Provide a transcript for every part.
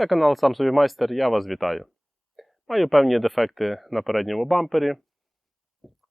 Це канал Сам собі майстер, я вас вітаю. Маю певні дефекти на передньому бампері.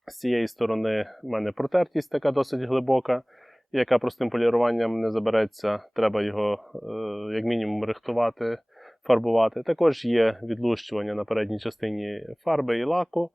З цієї сторони в мене протертість така досить глибока, яка простим поліруванням не забереться. Треба його, е, як мінімум, рихтувати, фарбувати. Також є відлущування на передній частині фарби і лаку.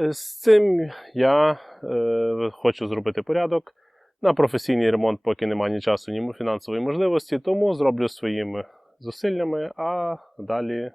Е, З цим я е, хочу зробити порядок. На професійний ремонт поки немає ні часу, ні фінансової можливості, тому зроблю своїми зусиллями, а далі е,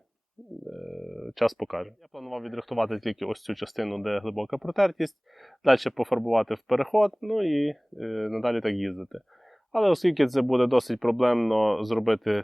час покаже. Я планував відрихтувати тільки ось цю частину, де глибока протертість, далі пофарбувати в переход, ну і е, надалі так їздити. Але оскільки це буде досить проблемно зробити е,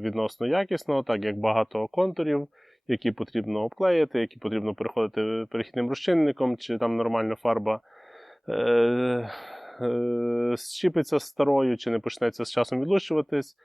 відносно якісно, так як багато контурів, які потрібно обклеїти, які потрібно переходити перехідним розчинником, чи там нормальна фарба щіпиться старою, чи не почнеться з часом відлущуватись,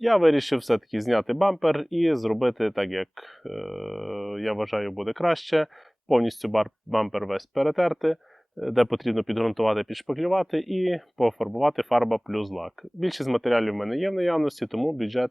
я вирішив все-таки зняти бампер і зробити так, як е, я вважаю, буде краще. Повністю бар, бампер весь перетерти, е, де потрібно підґрунтувати, підшпаклювати і пофарбувати фарба плюс лак. Більшість матеріалів в мене є в наявності, тому бюджет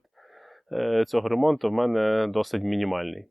е, цього ремонту в мене досить мінімальний.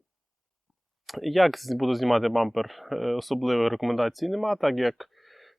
Як буду знімати бампер, е, особливих рекомендацій нема, так як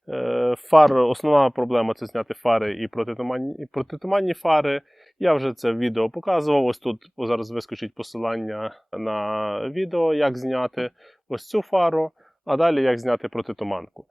е, фар, основна проблема це зняти фари і протитуманні, і протитуманні фари. Я вже це в відео показував. Ось тут зараз вискочить посилання на відео, як зняти ось цю фару, а далі як зняти протитуманку.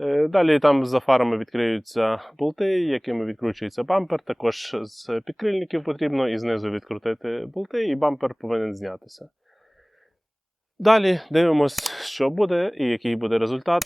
Е, Далі там за фарами відкриються болти, якими відкручується бампер. Також з підкрильників потрібно і знизу відкрутити болти, і бампер повинен знятися. Далі дивимось, що буде і який буде результат.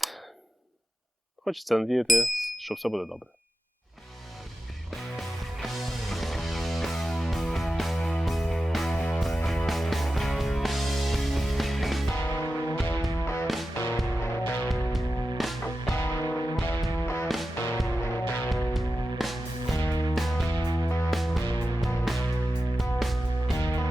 Хочеться надіяти, що все буде добре.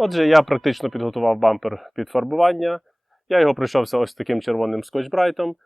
Отже, я практично підготував бампер під фарбування. Я його пройшовся ось таким червоним скотчбрайтом,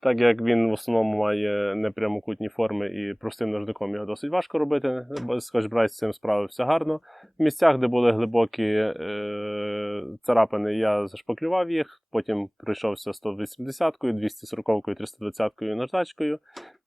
так як він в основному має непрямокутні форми і простим ножником його досить важко робити. Скотчбрайт з цим справився гарно. В місцях, де були глибокі е- царапини, я зашпаклював їх, потім пройшовся 180-кою, 240-кою, 320-кою наждачкою,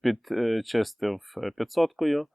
підчистив 500-кою.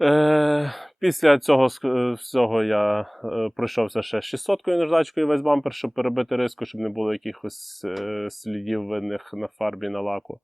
Е, після цього е, всього я е, пройшовся ще 600-кою наждачкою весь бампер, щоб перебити риску, щоб не було якихось е, слідів видних на фарбі на лаку.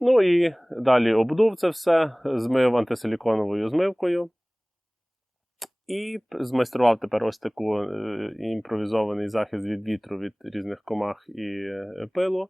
Ну і далі обдув це все, змив антисиліконовою змивкою. І змайстрував тепер ось таку імпровізований захист від вітру від різних комах і пилу.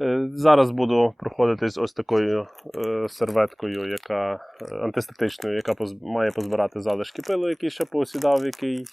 Е, Зараз буду проходитись ось такою е, серветкою, яка е, антистатичною, яка поз- має позбирати залишки пилу, який ще поосідав, який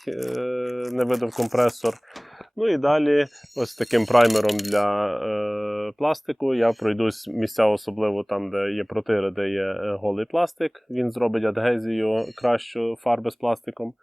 не видав компресор. Ну і далі ось таким праймером для пластику. Я пройдусь місця, особливо там, де є протири, де є голий пластик. Він зробить адгезію кращу фарби з пластиком.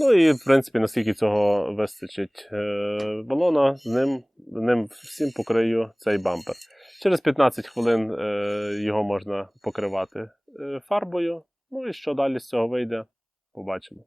Ну і в принципі, наскільки цього вистачить е, балона, з ним, ним всім покрию цей бампер. Через 15 хвилин е, його можна покривати е, фарбою. Ну і що далі з цього вийде, побачимо.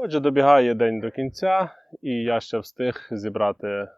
Отже, добігає день до кінця, і я ще встиг зібрати е,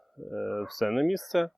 все на місце.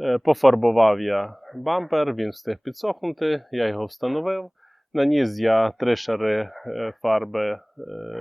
Е, Пофарбував я бампер, він встиг підсохнути, я його встановив. Наніс я три шари е, фарби,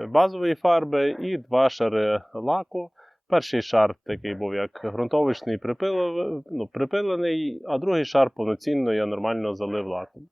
базової фарби і два шари лаку. Перший шар такий був як ґрунтовочний припилив, ну, припилений, а другий шар повноцінно я нормально залив лаком.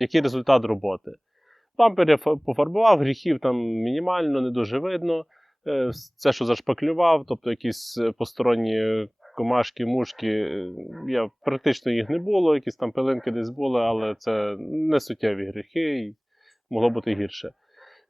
Який результат роботи? Бампер пофарбував, гріхів там мінімально, не дуже видно. Це, що зашпаклював, тобто якісь е, посторонні комашки, мушки, е, я, практично їх не було, якісь там пилинки десь були, але це не суттєві гріхи, і могло бути гірше.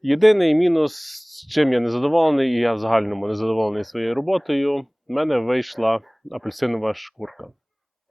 Єдиний мінус, з чим я не задоволений, і я в загальному не задоволений своєю роботою, в мене вийшла апельсинова шкурка.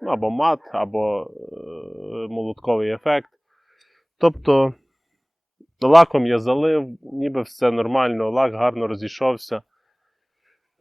Або мат, або е, молотковий ефект. Тобто лаком я залив, ніби все нормально, лак гарно розійшовся.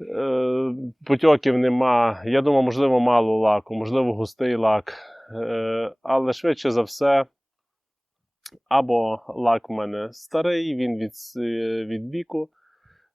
Е, Потьоків нема. Я думав, можливо, мало лаку, можливо, густий лак. Е, Але швидше за все, або лак в мене старий, він від, від віку,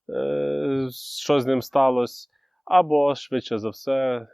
е, що з ним сталося, або швидше за все,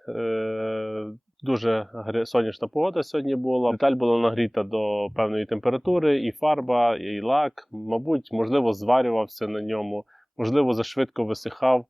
дуже сонячна погода сьогодні була. Деталь була нагріта до певної температури, і фарба, і лак, мабуть, можливо, зварювався на ньому, можливо, зашвидко висихав.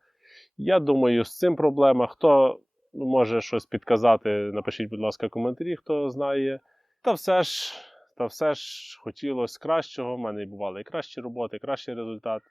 Я думаю, з цим проблема. Хто може щось підказати, напишіть, будь ласка, коментарі, хто знає. Та все ж, та все ж хотілося кращого. У мене бували і кращі роботи, і кращий результат.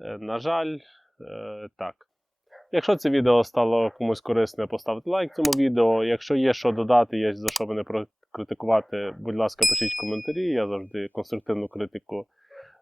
Е, На жаль, е, так. Якщо це відео стало комусь корисне, поставте лайк цьому відео. Якщо є що додати, є за що мене критикувати, будь ласка, пишіть коментарі. Я завжди конструктивну критику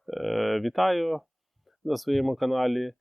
е, вітаю на своєму каналі.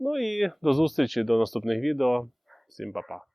Ну і до зустрічі до наступних відео. Всім па-па.